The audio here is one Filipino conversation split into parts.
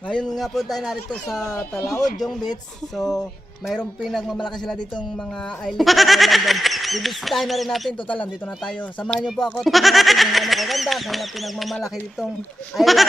Ngayon nga po tayo narito sa Talaod, Jong Beach. So, mayroong pinagmamalaki sila ditong mga island. island. Bibisitahin na rin natin. Total, nandito na tayo. Samahan niyo po ako. Tingnan natin kung ano kaganda. Kaya pinagmamalaki ditong island.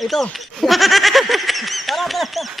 Ito. Tara, tara.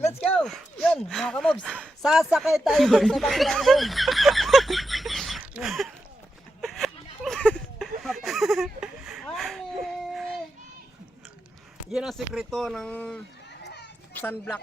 Let's go. Yun, mga kamobs. Sasakay tayo sa bangka ngayon. Ay! Yan ang sekreto ng sunblock.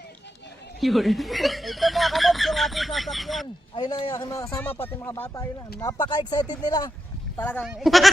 Ito mga kamobs, yung ating sasakyan. Ayun na yung mga kasama, pati mga bata. Ayun na. Napaka-excited nila. Talagang excited.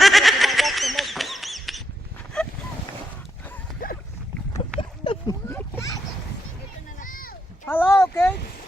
Hello, kids.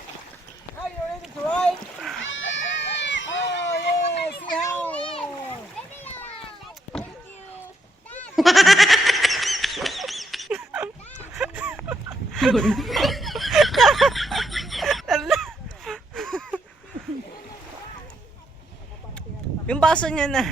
Yung baso niya na.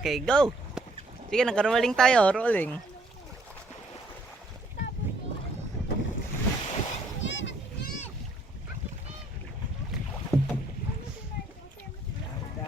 Okay, go. Sige, nagka-rolling tayo. Rolling.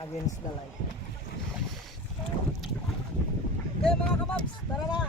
against the light. Okay mga kamabs, tara na.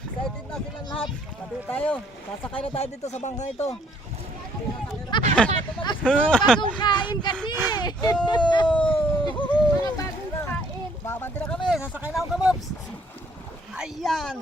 Excited na silang lahat. Pati tayo. Sasakay na tayo dito sa bangka ito. Bagong kain kasi. Oh! Mga bagong kain. Babanti na kami. Sasakay na ako kamabs. Ayan.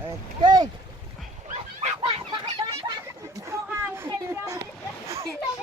Okay.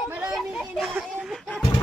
Maraming kinain.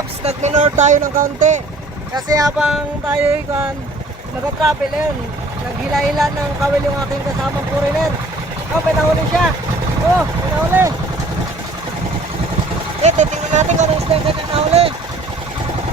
Kamobs, nag-minor tayo ng kaunti. Kasi habang tayo ikan, nag-travel yun, naghila-hila ng kawil yung aking kasamang foreigner. Oh, may nahuli siya. Oh, may nahuli. Eh, titingnan natin kung anong step na nahuli.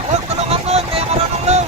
Oh, tulungan mo, ako marunong lang.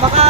Baka...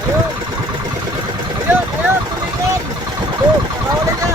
Ayun. Ayun, ayun, tulingan. Oh, nakahuli niya.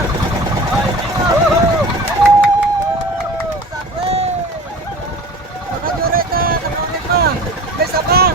May isa pa!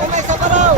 Oh, may isa pa raw!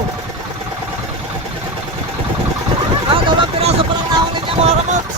Ah, dalawang piraso pa lang nahuli niya mga kamots.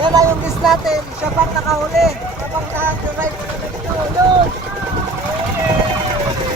Yan na yung list natin. Siya pang nakahuli. Siya pang naka-drive na dito. Yun!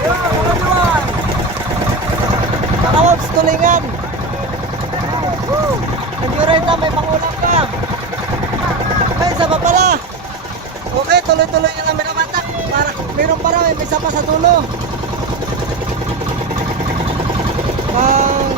Yun, makaliwan! Kamots, tulingan! Woo! Nag-ride na, may pangulang ka! May isa pa pala. Okay, tuloy-tuloy yung namin namatak. Para, meron pa raw, may isa pa sa dulo. Pang,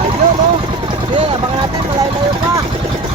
ayun oh. Sige, abangan natin, malayo-layo pa.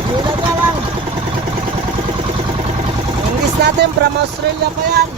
Hila niya lang. Ang list natin, from Australia pa yan.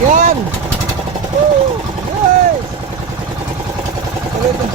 Yan. Yes! Tuloy-tuloy.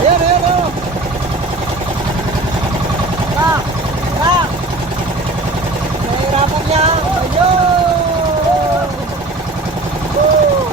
Ayan, ayan oh. Ah! Ah! Nahihirapan niya. Ayun! Woo!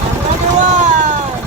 Another one!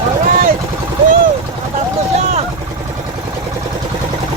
Alright! Woo! Nakatatlo siya!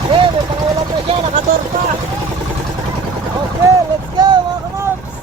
Okay, may pangulam na siya. Nakatorta! Okay, let's go mga kamobs!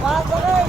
Pasakay!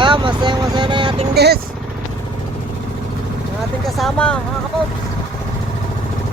Ah, masaya masaya na yung ating guest. Yung ating kasama, mga kapobs.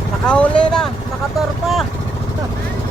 Nakahuli na, nakatorpa.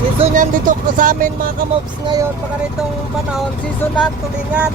season yan dito ko sa amin mga kamobs ngayon. Pagka nitong panahon, season na, tulingan.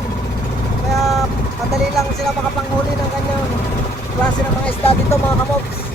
Kaya madali lang sila makapanghuli ng kanyang klase ng mga isda dito mga kamobs.